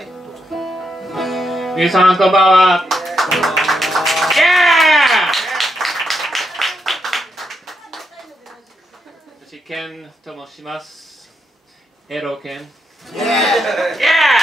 はいどうぞ皆さんこんばんは Yeah! 私ケンと申しますエロケン Yeah! Yeah!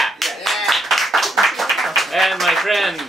And my friend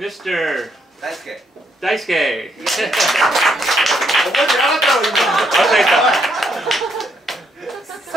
Mr. 大輔大輔覚えてなかったの今忘れた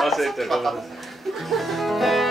忘れたごめんなさい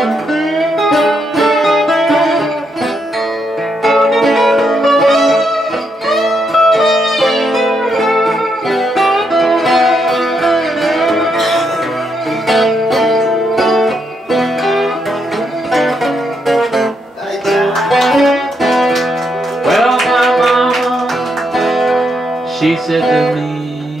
she said to me,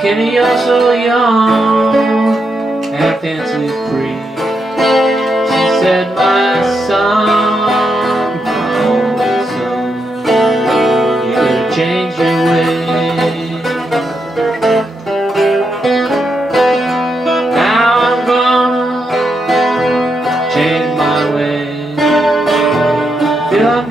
Kenny, you're so young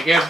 again.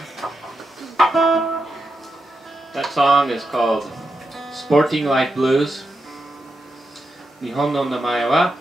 That song is called Sporting Life Blues. Nihon no namae wa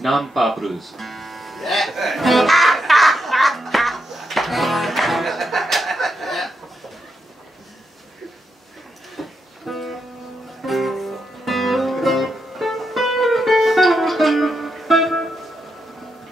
Nampa Blues.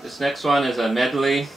this next one is a medley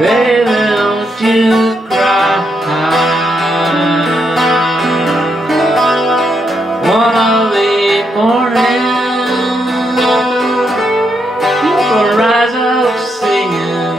Baby, don't you cry. Rise up singing.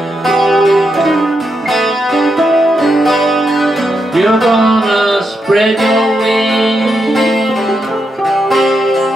You're gonna spread your wings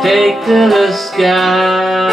Take to the sky.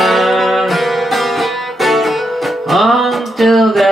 Until that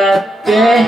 day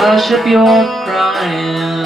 Hush up your crying.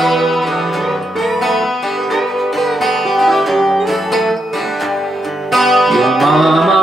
Your mama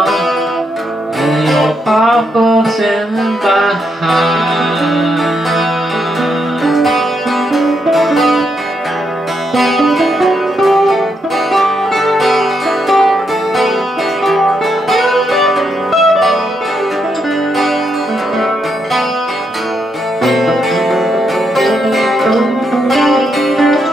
and your papa said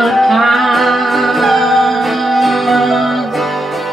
overcome.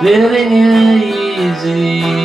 Living it easy.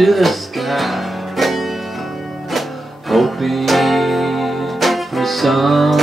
to the sky Hoping for some